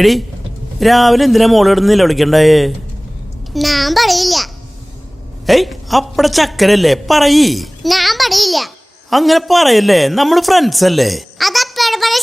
എടി രാവിലെ എന്തിനാ മോളെ വിളിക്കണ്ടേ നിലവിളിക്കണ്ടായേ ഞാൻ പറയില്ല ഏയ് അപ്പടെ ചക്കരല്ലേ? പറയ്. ഞാൻ പറയില്ല അങ്ങനെ പറയല്ലേ? നമ്മൾ ഫ്രണ്ട്സ് അല്ലേ?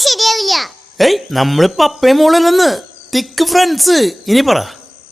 ശരിയാവില്ല. ഏയ് നമ്മളിപ്പോ അപ്പയും മോളല്ലെന്ന് തിക്ക് ഫ്രണ്ട്സ് ഇനി പറ.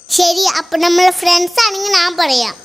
ശരി അപ്പൊ നമ്മൾ ഫ്രണ്ട്സ് ആണെങ്കിൽ ഞാൻ പറയാം.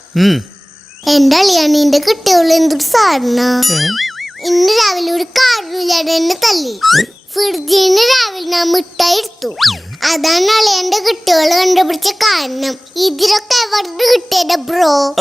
എന്റെ അളിയാണിന്റെ കുട്ടികളെ എന്തൊരു സാധനം. ഇന്ന് രാവിലെ ഒരു കാരണമില്ലാതെ എന്നെ തല്ലി. രാവിലെ ഞാൻ മിഠായി എടുത്തു അതാണ് അളിയന്റെ കുട്ടികൾ കണ്ടുപിടിച്ച കാരണം. ഇതിലൊക്കെ എവിടെ കിട്ടിയത് ബ്രോ?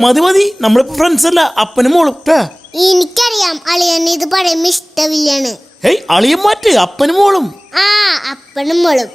മതി മതി. നമ്മളിപ്പോ ഫ്രണ്ട്സ് അല്ല അപ്പനും മോളും. ട്ടാ. എനിക്കറിയാം അളിയന് ഇത് പറയുമ്പോ ഇഷ്ടമില്ലാണ്. ഏയ് അളിയൻ മാറ്റ് അപ്പനും മോളും. ആ അപ്പനും മോളും.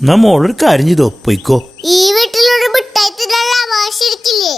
എന്നാ മോളൊരു കാര്യം ചെയ്തോ പൊയ്ക്കോ. ഈ വീട്ടിലൊരു മിഠായി തരാനുള്ള അവകാശം ഇരിക്കില്ലേ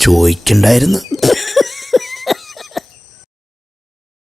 ചോദിക്കണ്ടായിരുന്നു.